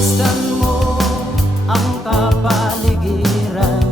Masdan mo ang kapaligiran.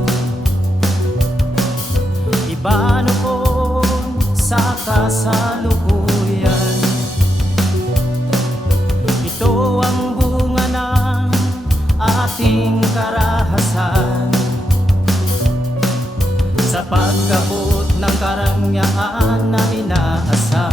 Ibano po sa kasalukuyan? Ito ang bunga ng ating karahasan. Sa pagkabot ng karangyaan na inaasahan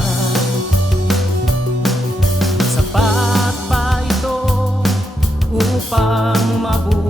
Upang mabuhay?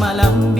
malambing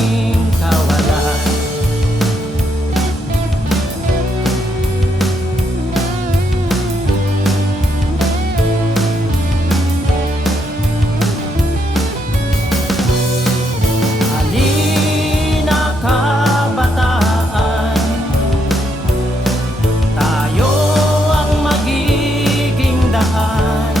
heart.